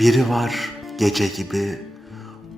Biri var gece gibi,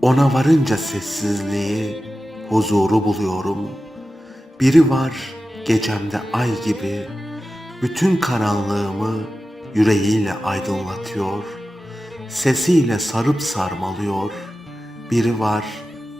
ona varınca sessizliği, huzuru buluyorum. Biri var gecemde ay gibi, bütün karanlığımı yüreğiyle aydınlatıyor. Sesiyle sarıp sarmalıyor. Biri var,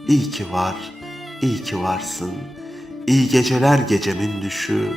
iyi ki var, iyi ki varsın. İyi geceler gecemin düşü,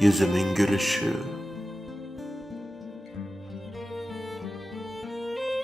yüzümün gülüşü.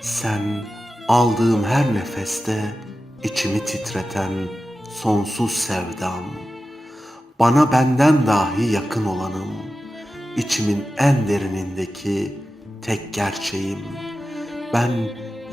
Sen aldığım her nefeste içimi titreten sonsuz sevdam. Bana benden dahi yakın olanım. içimin en derinindeki tek gerçeğim. Ben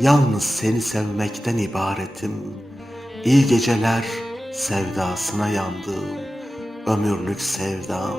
yalnız seni sevmekten ibaretim. İyi geceler sevdasına yandığım ömürlük sevdam.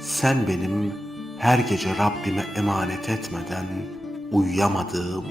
Sen benim her gece Rabbime emanet etmeden uyuyamadığım,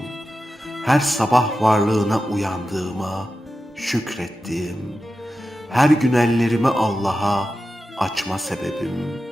her sabah varlığına uyandığıma şükrettiğim, her gün ellerimi Allah'a açma sebebim,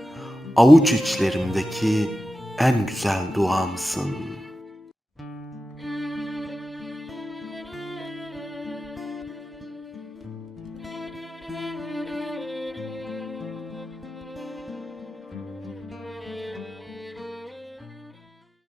avuç içlerimdeki en güzel duamsın.